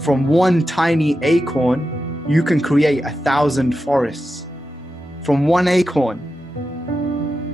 From one tiny acorn, you can create a thousand forests. From one acorn.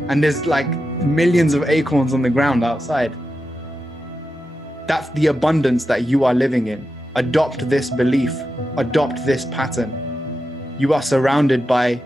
And there's like millions of acorns on the ground outside. That's the abundance that you are living in. Adopt this belief, adopt this pattern. You are surrounded by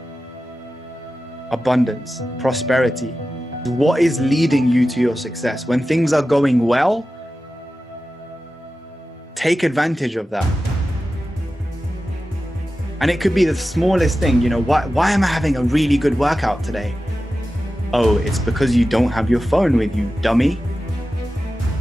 abundance, prosperity. What is leading you to your success? When things are going well, take advantage of that. And it could be the smallest thing, you know, why, why am I having a really good workout today? Oh, it's because you don't have your phone with you, dummy.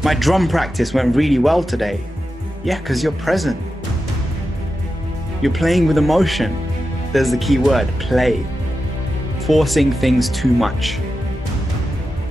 My drum practice went really well today. Yeah, because you're present. You're playing with emotion. There's the key word play. Forcing things too much.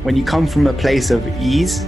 When you come from a place of ease,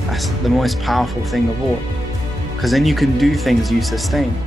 that's the most powerful thing of all. Because then you can do things you sustain.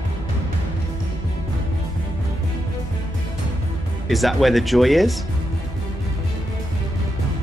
Is that where the joy is?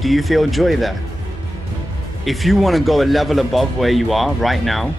Do you feel joy there? If you want to go a level above where you are right now,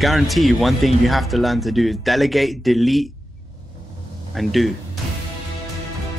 guarantee you one thing you have to learn to do is delegate, delete, and do.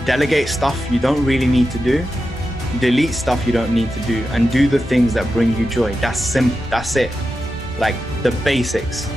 Delegate stuff you don't really need to do. Delete stuff you don't need to do and do the things that bring you joy. That's simple. That's it. Like the basics.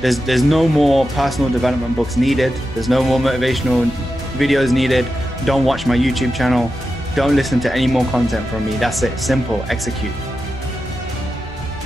There's there's no more personal development books needed. There's no more motivational videos needed. Don't watch my YouTube channel. Don't listen to any more content from me. That's it. Simple. Execute.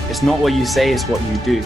It's not what you say, it's what you do.